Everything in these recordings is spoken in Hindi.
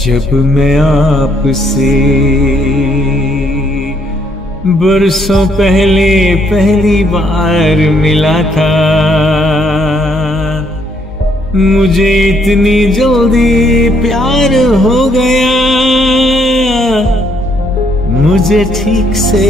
जब मैं आपसे बरसों पहले पहली बार मिला था, मुझे इतनी जल्दी प्यार हो गया। मुझे ठीक से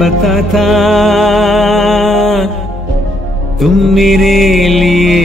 पता था, तुम मेरे लिए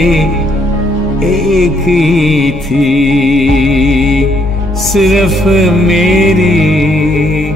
एक ही थी। सिर्फ़ मेरी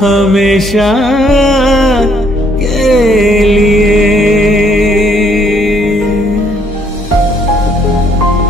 हमेशा के लिए।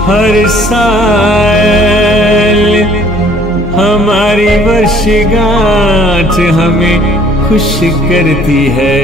हर साल हमारी वर्षगांठ हमें खुश करती है।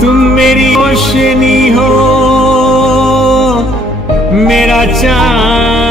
तुम मेरी रोशनी हो, मेरा चाँद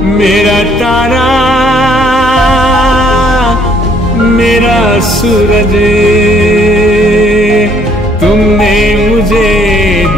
मेरा तारा, मेरा सूरज। तुमने मुझे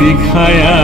दिखाया,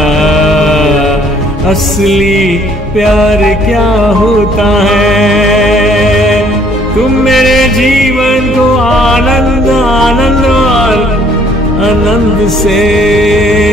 असली प्यार क्या होता है? तुम मेरे जीवन को आनंद आनंद और आनंद से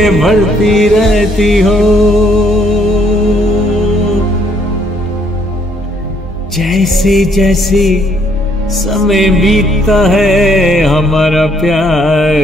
भरती रहती हो। जैसे जैसे समय बीतता है, हमारा प्यार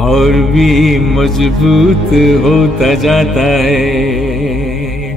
और भी मज़बूत होता जाता है।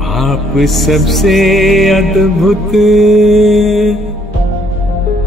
आप सबसे अद्भुत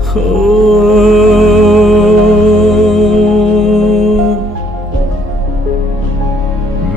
हो।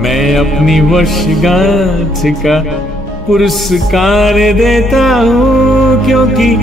मैं अपनी वर्षगांठ का पुरस्कार देता हूँ, क्योंकि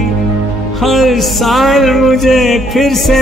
हर साल मुझे फिर से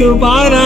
दोबारा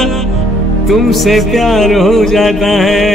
तुमसे प्यार हो जाता है।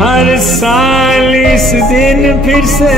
हर साल इस दिन फिर से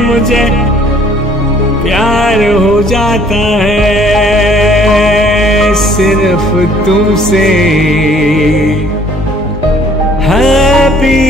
मुझे प्यार हो जाता है। सिर्फ़ तुमसे Happy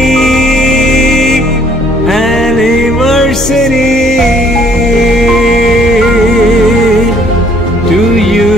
anniversary to you.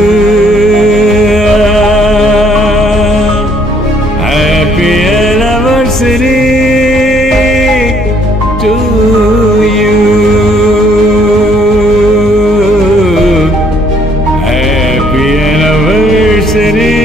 Happy anniversary to you. Happy anniversary.